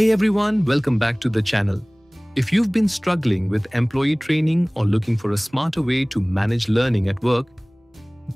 Hey everyone, welcome back to the channel. If you've been struggling with employee training or looking for a smarter way to manage learning at work,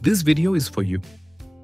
this video is for you.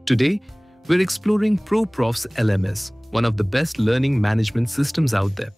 Today, we're exploring ProProfs LMS, one of the best learning management systems out there.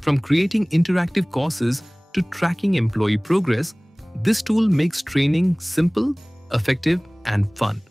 From creating interactive courses to tracking employee progress, this tool makes training simple, effective, and fun.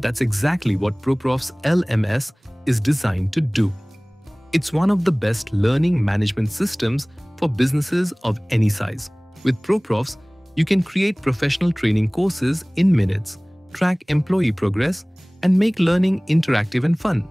That's exactly what ProProfs LMS is designed to do. It's one of the best learning management systems for businesses of any size. With ProProfs, you can create professional training courses in minutes, track employee progress, and make learning interactive and fun.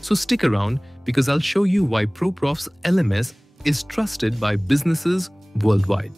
So stick around because I'll show you why ProProfs LMS is trusted by businesses worldwide.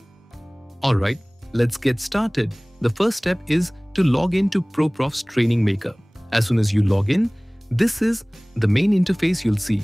Alright, let's get started. The first step is to log into ProProfs Training Maker. As soon as you log in, this is the main interface you'll see.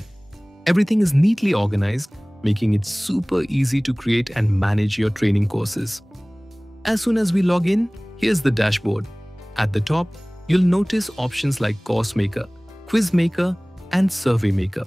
Everything is neatly organized, making it super easy to create and manage your training courses. As soon as we log in, here's the dashboard. At the top, you'll notice options like Course Maker, Quiz Maker, and Survey Maker.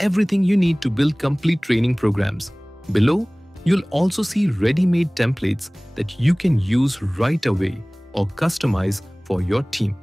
Everything you need to build complete training programs. Below, you'll also see ready-made templates that you can use right away or customize for your team.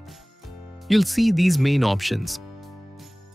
You'll see these main options.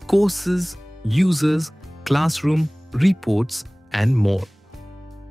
Courses, users, classroom, reports, and more.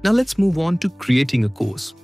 Now let's move on to creating a course.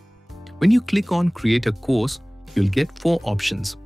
When you click on Create a course, you'll get four options.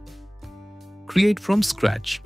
Create from scratch.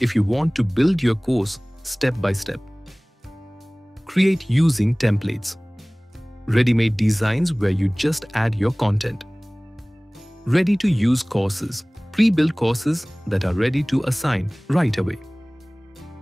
If you want to build your course step by step. Create using templates. Ready-made designs where you just add your content. Ready-to-use courses. Pre-built courses that are ready to assign right away.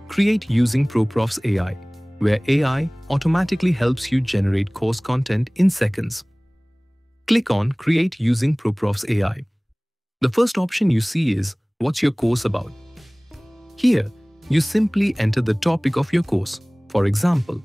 Create using ProProfs AI, where AI automatically helps you generate course content in seconds. Click on Create using ProProfs AI. The first option you see is What's your course about? Here, you simply enter the topic of your course. For example,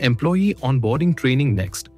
Employee Onboarding Training next.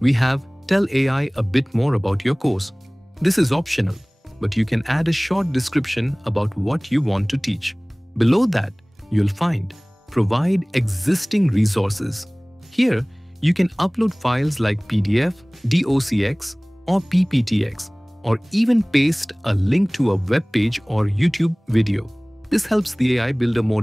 We have Tell AI a bit more about your course. This is optional, but you can add a short description about what you want to teach. Below that, you'll find Provide existing resources. Here, you can upload files like PDF, DOCX, or PPTX, or even paste a link to a web page or YouTube video. This helps the AI build a more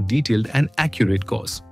detailed and accurate course.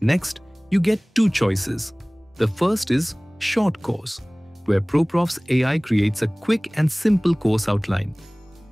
Next, you get two choices. The first is Short Course, where ProProfs AI creates a quick and simple course outline.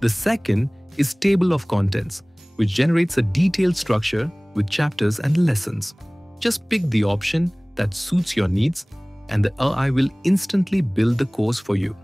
The second is Table of Contents, which generates a detailed structure with chapters and lessons. Just pick the option that suits your needs and the AI will instantly build the course for you.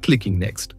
Clicking Next.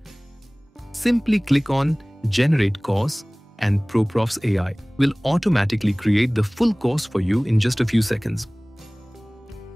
Simply click on Generate Course and ProProfs AI will automatically create the full course for you in just a few seconds.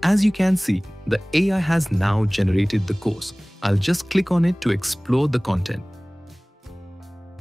As you can see, the AI has now generated the course. I'll just click on it to explore the content.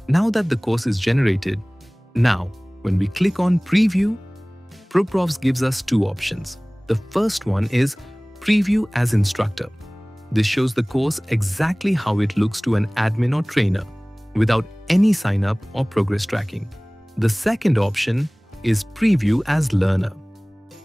Now that the course is generated, now when we click on Preview, ProProfs gives us two options. The first one is Preview as Instructor. This shows the course exactly how it looks to an admin or trainer, without any sign up or progress tracking. The second option is Preview as Learner.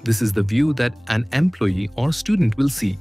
This is the view that an employee or student will see.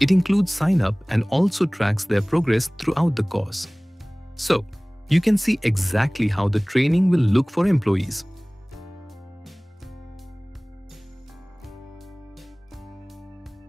It includes sign up and also tracks their progress throughout the course. So, you can see exactly how the training will look for employees.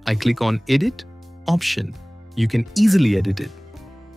I click on Edit, Option. You can easily edit it.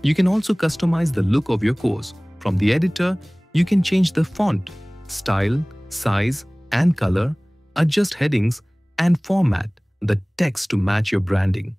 You can also customize the look of your course. From the editor, you can change the font, style, size, and color, adjust headings, and format the text to match your branding.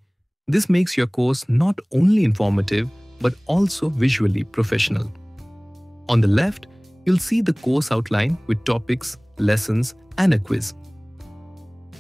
This makes your course not only informative but also visually professional. On the left, you'll see the course outline with topics, lessons, and a quiz.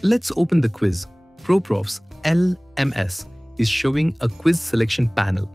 Let's open the quiz. ProProfs LMS is showing a quiz selection panel.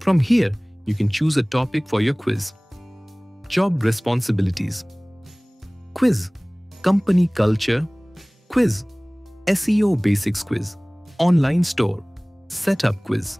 From here, you can choose a topic for your quiz. Job responsibilities. Quiz. Company culture. Quiz. SEO basics quiz. Online store. Setup quiz.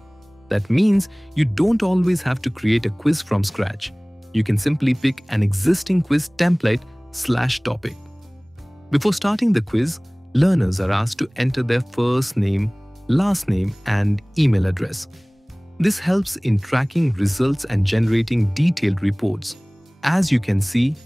That means you don't always have to create a quiz from scratch. You can simply pick an existing quiz template slash topic. Before starting the quiz, learners are asked to enter their first name, last name, and email address. This helps in tracking results and generating detailed reports. As you can see,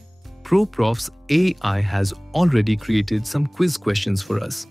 ProProfs AI has already created some quiz questions for us.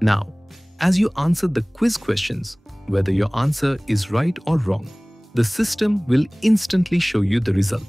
Now, as you answer the quiz questions, whether your answer is right or wrong, the system will instantly show you the result.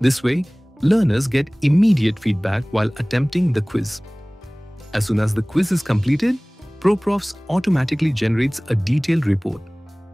This way, learners get immediate feedback while attempting the quiz. As soon as the quiz is completed, ProProfs automatically generates a detailed report.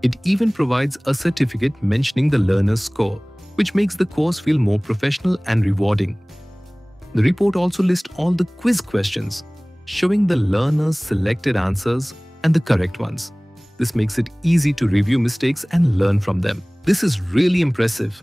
It even provides a certificate mentioning the learner's score, which makes the course feel more professional and rewarding. The report also lists all the quiz questions, showing the learner's selected answers and the correct ones. This makes it easy to review mistakes and learn from them. This is really impressive.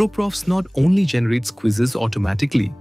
ProProfs not only generates quizzes automatically,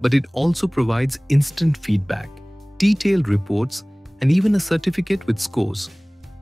but it also provides instant feedback, detailed reports, and even a certificate with scores.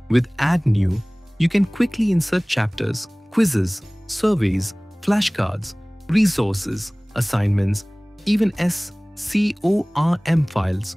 With Add New, you can quickly insert chapters, quizzes, surveys, flashcards, resources, assignments, even SCORM files,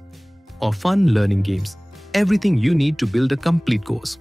or fun learning games, everything you need to build a complete course.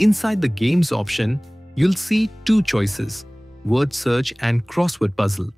Inside the Games option, you'll see two choices, Word Search and Crossword Puzzle.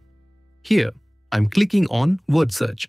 Here, I'm clicking on Word Search.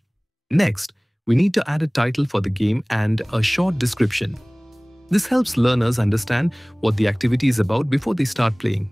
Next, we need to add a title for the game and a short description. This helps learners understand what the activity is about before they start playing.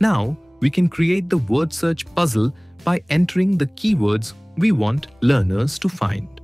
Now, we can create the word search puzzle by entering the keywords we want learners to find.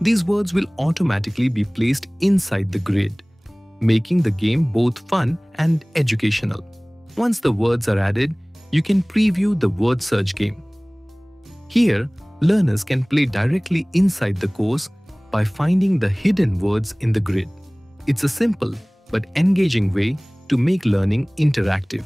These words will automatically be placed inside the grid, making the game both fun and educational. Once the words are added, you can preview the word search game. Here, learners can play directly inside the course by finding the hidden words in the grid. It's a simple but engaging way to make learning interactive.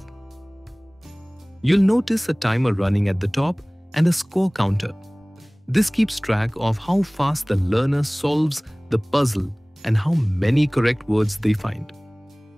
You'll notice a timer running at the top and a score counter. This keeps track of how fast the learner solves the puzzle and how many correct words they find.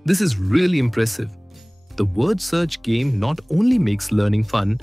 This is really impressive. The word search game not only makes learning fun,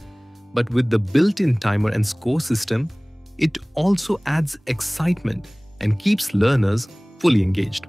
but with the built-in timer and score system, it also adds excitement and keeps learners fully engaged.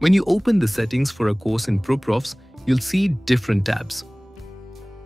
When you open the settings for a course in ProProfs, you'll see different tabs.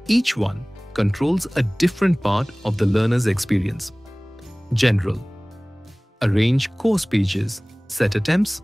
Each one controls a different part of the learner's experience. General Arrange course pages, set attempts,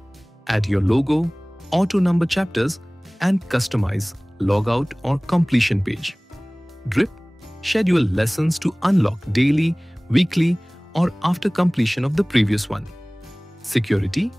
add your logo, auto-number chapters, and customize logout or completion page. Drip Schedule lessons to unlock daily, weekly, or after completion of the previous one. Security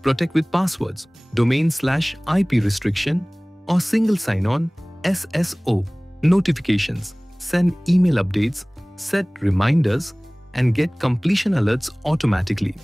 Protect with passwords, domain slash IP restriction, or single sign-on SSO notifications, send email updates, set reminders, and get completion alerts automatically.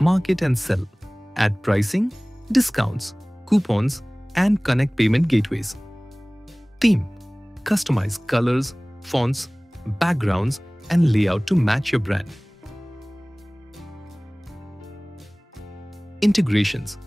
Market and sell, add pricing, discounts, coupons, and connect payment gateways. Theme, customize colors, fonts, backgrounds, and layout to match your brand. Integrations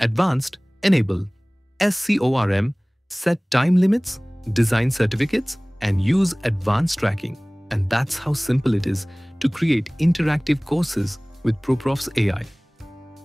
Advanced Enable SCORM set time limits, design certificates, and use advanced tracking. And that's how simple it is to create interactive courses with ProProfs AI.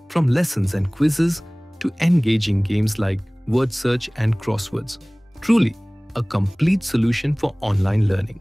From lessons and quizzes to engaging games like word search and crosswords. Truly, a complete solution for online learning.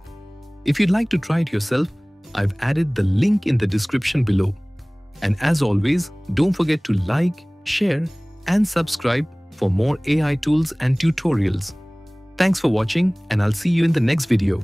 If you'd like to try it yourself, I've added the link in the description below. And as always, don't forget to like, share, and subscribe for more AI tools and tutorials. Thanks for watching and I'll see you in the next video.